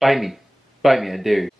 Bite me. Bite me, I dare you.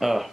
Ugh.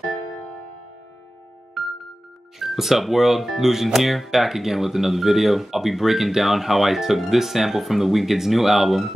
What's up world? LLusion here, back again with another video. I'll be breaking down how I took this sample from the Weeknd's new album.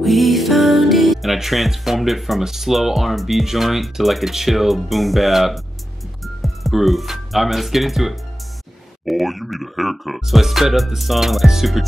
We found it. And I transformed it from a slow R&B joint to like a chill boom bap groove. Alright man, let's get into it. Oh, you need a haircut. So I sped up the song like super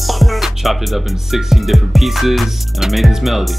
chopped it up into 16 different pieces and I made this melody.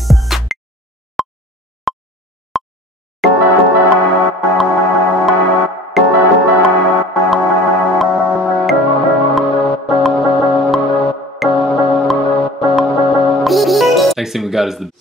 Next thing we got is the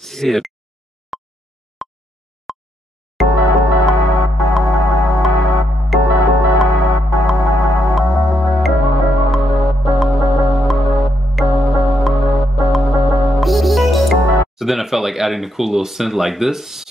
So then I felt like adding a cool little synth like this.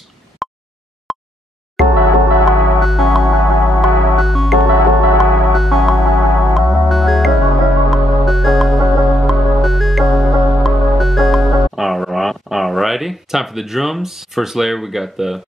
Alright, alrighty. Time for the drums. First layer, we got the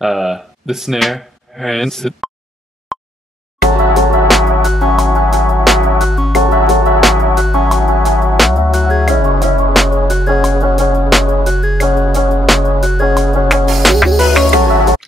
uh the snare and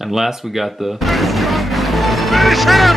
And last we got the Finish him!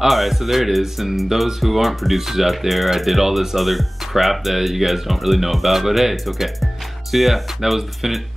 Alright, so there it is. And those who aren't producers out there, I did all this other crap that you guys don't really know about, but hey, it's okay. So yeah, that was the finished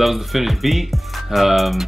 So that was the finished beat. Um,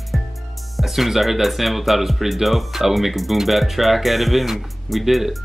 as soon as I heard that sample, thought it was pretty dope. Thought we'd make a boom bap track out of it, and we did it.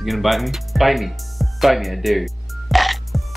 You gonna bite me? Bite me. Bite me, I dare you.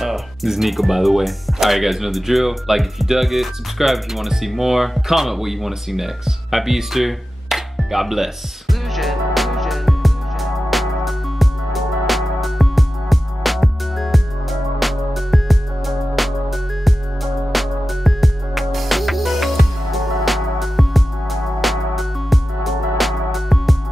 Oh. This is Nico, by the way. Alright, guys, know the drill. Like if you dug it, subscribe if you want to see more, comment what you want to see next. Happy Easter. God bless.